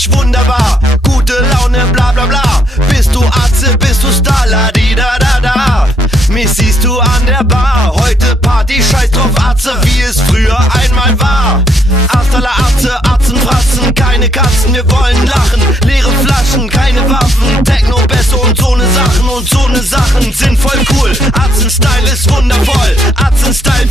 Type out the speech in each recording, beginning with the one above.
dich wunderbar. Gute Laune, bla bla bla. Bist du Atze, bist du Star, la di da da da. Mich siehst du an der Bar. Heute Party, scheiß drauf Atze, wie es früher einmal war. Hasta la Atze, Atzen, Fratzen, keine Katzen, wir wollen lachen. Leere Flaschen, keine Waffen, Techno, Bässe und so ne Sachen und so ne Sachen sind voll cool. Atzen-Style ist wundervoll, Atzen-Style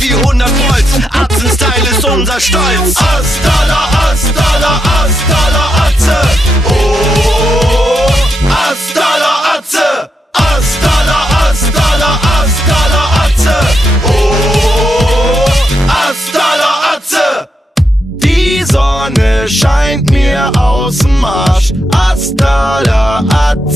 wie 100 Volt. Atzen-Style ist unser Stolz. Hasta la, hasta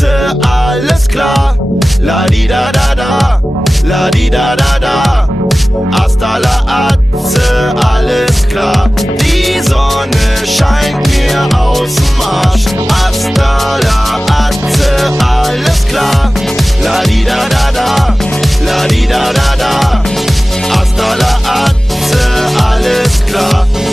Atze, alles klar. La di da da da, la di da da da. Hasta la Atze, alles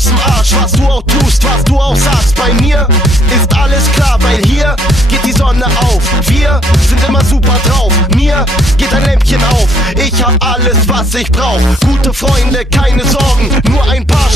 aus dem Arsch. Was du auch tust, was du auch sagst, bei mir ist alles klar, weil hier geht die Sonne auf. Wir sind immer super drauf. Mir geht ein Lämpchen auf. Ich hab alles, was ich brauch. Gute Freunde, keine Sorgen. Nur ein paar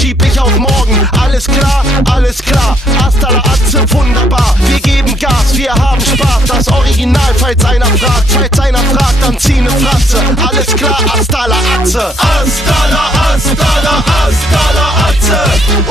Original, falls einer fragt. Falls einer fragt, dann zieh ne Fratze. Alles klar, hasta la Atze. Hasta la, hasta la, hasta la Atze.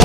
Oh,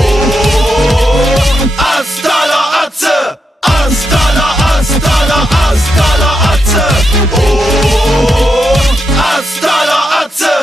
hasta la Atze. Hasta la, hasta la, hasta la Atze. Oh, hasta la Atze.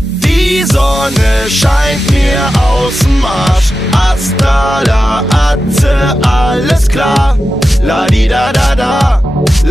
Die Sonne scheint mir aus'm Arsch. Hasta la Atze, alles klar. La di da da da,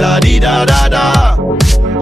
la di da da da.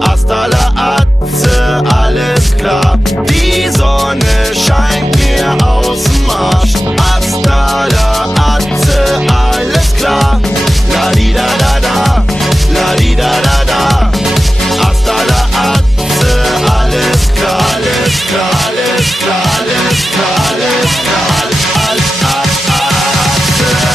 Hasta la Atze, alles klar. Die Sonne scheint mir